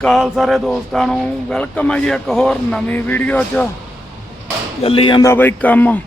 ਕਾਲ ਸਾਰੇ ਦੋਸਤਾਂ ਨੂੰ। ਵੈਲਕਮ ਹੈ ਜੀ ਇੱਕ ਹੋਰ ਨਵੀਂ ਵੀਡੀਓ 'ਚ। ਚੱਲੀ ਜਾਂਦਾ ਬਈ ਕੰਮ।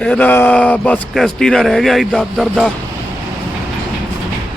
ਇਹਦਾ ਬਸ ਕਿਸ਼ਤੀ ਦਾ ਰਹਿ ਗਿਆ ਜੀ, ਦਾਦਰ ਦਾ।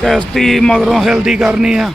ਕਿਸ਼ਤੀ ਮਗਰੋਂ ਹੈਲਦੀ ਕਰਨੀ ਆ।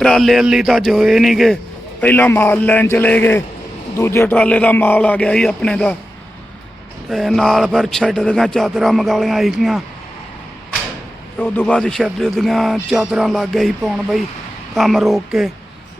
ਟਰਾਲੇ ਲਈ ਤਾਂ ਜੋਏ ਨਹੀਂਗੇ ਪਹਿਲਾਂ ਮਾਲ ਲੈਣ ਚਲੇ ਗਏ। ਦੂਜੇ ਟਰਾਲੇ ਦਾ ਮਾਲ ਆ ਗਿਆ ਜੀ ਆਪਣੇ ਦਾ। ਤੇ ਨਾਲ ਫਿਰ ਛੱਡ ਦੀਆਂ ਚਾਦਰਾਂ ਮੰਗਾਲੀਆਂ ਆਈਆਂ। ਤੇ ਉਦੋਂ ਬਾਅਦ ਸ਼ੈੱਡ ਦੀਆਂ ਚਾਦਰਾਂ ਲੱਗ ਗਈ ਪਾਉਣ ਬਈ, ਕੰਮ ਰੋਕ ਕੇ।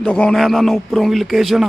ਦਿਖਾਉਣੇ ਇਹਨਾਂ ਨੂੰ ਉੱਪਰੋਂ ਵੀ ਲੋਕੇਸ਼ਨ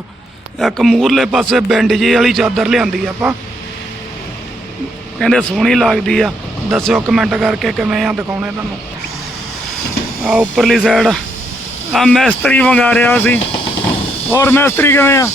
ਇੱਕ ਮੂਰਲੇ ਪਾਸੇ ਬੈਂਡ ਜੀ ਵਾਲੀ ਚਾਦਰ ਲਿਆਂਦੀ ਆਪਾਂ। ਕਹਿੰਦੇ ਸੋਹਣੀ ਲੱਗਦੀ ਆ। ਦੱਸਿਓ ਕਮੈਂਟ ਕਰਕੇ ਕਿਵੇਂ ਆ, ਦਿਖਾਉਣੇ ਤੁਹਾਨੂੰ। ਆ ਉੱਪਰਲੀ ਸਾਈਡ ਆ ਮੈਸਤਰੀ ਮੰਗਾ ਰਿਹਾ ਸੀ। ਹੋਰ ਮੈਸਤਰੀ ਕਿਵੇਂ ਆ?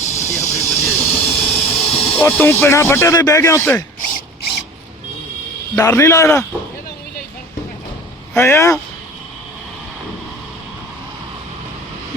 ਉਹ ਤੂੰ ਬਿਨਾ ਫੱਟੇ ਤੇ ਬਹਿ ਗਿਆ ਉੱਤੇ। ਡਰ ਨਹੀਂ ਲੱਗਦਾ? ਹੈ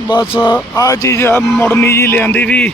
ਬਸ ਆ ਚੀਜ਼ ਆ ਮੁੜਮੀ ਜੀ ਲਿਆਂਦੀ ਵੀ।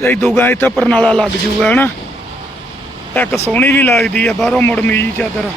ਇਹ ਦੂਗਾ ਇੱਥੇ ਪਰਨਾਲਾ ਲੱਗ ਜੂਗਾ, ਹਨਾ? ਇੱਕ ਸੋਹਣੀ ਵੀ ਲੱਗਦੀ ਆ, ਬਾਹਰੋਂ ਮੁੜਮੀ ਜੀ ਚਾਦਰ।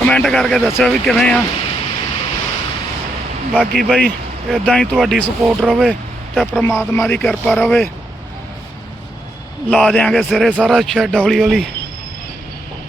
ਕਮੈਂਟ ਕਰਕੇ ਦੱਸਿਓ ਵੀ ਕਿਵੇਂ ਆ। ਬਾਕੀ ਬਾਈ ਇਦਾਂ ਹੀ ਤੁਹਾਡੀ ਸਪੋਰਟ ਰਵੇ ਤੇ ਪ੍ਰਮਾਤਮਾ ਦੀ ਕਿਰਪਾ ਰਵੇ। ਲਾ ਦਿਆਂਗੇ ਸਿਰੇ ਸਾਰਾ ਸ਼ੈੱਡ ਹੌਲੀ ਹੌਲੀ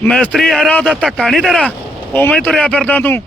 ਮਿਸਤਰੀ ਯਾਰ ਉਹਦਾ ਧੱਕਾ ਨਹੀਂ ਤੇਰਾ? ਉਵੇਂ ਹੀ ਤੁਰਿਆ ਫਿਰਦਾ ਤੂੰ?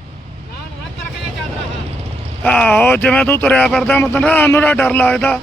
ਆਹੋ ਜਿਵੇਂ ਤੂੰ ਤੁਰਿਆ ਫਿਰਦਾ ਮਤਲਬ ਨਾ ਸਾਨੂੰ ਨਾ ਡਰ ਲੱਗਦਾ।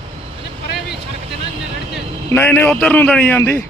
ਨਹੀਂ ਨਹੀਂ ਉਧਰ ਨੂੰ ਤਾਂ ਨਹੀਂ ਜਾਂਦੀ।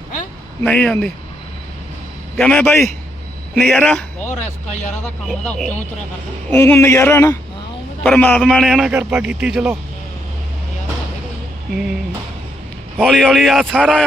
ਨਹੀਂ ਜਾਂਦੀ। ਕਿਵੇਂ ਬਾਈ? ਨਜ਼ਾਰਾ? ਬਹੁਤ ਰਿਸਕ ਆ ਯਾਰ ਇਹਦਾ ਕੰਮ ਦਾ ਉੱਤੇ ਹੀ ਤੁਰਿਆ ਕਰਦਾ ਉਹ ਨਜ਼ਾਰਾ ਨਾ? ਦਾ। ਪਰਮਾਤਮਾ ਨੇ ਹਨਾ ਕਿਰਪਾ ਕੀਤੀ ਚਲੋ। ਹੌਲੀ ਹੌਲੀ ਆ ਸਾਰਾ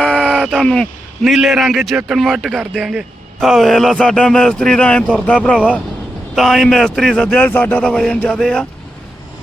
ਤੁਹਾਨੂੰ ਨੀਲੇ ਰੰਗ 'ਚ ਕਨਵਰਟ ਕਰ ਦਿਆਂਗੇ। ਆ ਵੇਖ ਲਾ ਸਾਡਾ ਮਿਸਤਰੀ ਤਾਂ ਐ ਤੁਰਦਾ ਭਰਾਵਾ। ਤਾਂ ਹੀ ਮਿਸਤਰੀ ਸੱਦਿਆ ਸਾਡਾ ਤਾਂ ਵਜਨ ਜ਼ਿਆਦੇ ਆ।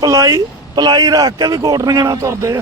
ਪਲਾਈ ਪਲਾਈ ਰੱਖ ਕੇ ਵੀ ਕੋਟਰੀਆਂ ਨਾਲ ਤੁਰਦੇ ਆ।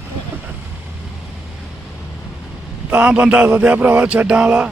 ਤਾਂ ਬੰਦਾ ਸੱਦਿਆ ਭਰਾਵਾ ਛੱਡਾਂ ਵਾਲਾ।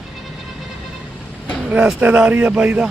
ਰਿਸ਼ਤੇਦਾਰੀ ਆ ਬਾਈ ਦਾ।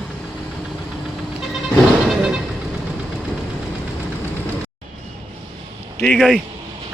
ਠੀਕ ਹੈ ਜੀ।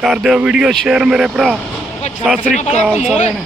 ਕਰ ਦਿਓ ਵੀਡੀਓ ਸ਼ੇਅਰ ਮੇਰੇ ਭਰਾ। ਸਤਿ ਸ੍ਰੀ ਅਕਾਲ ਸਾਰਿਆਂ ਨੇ।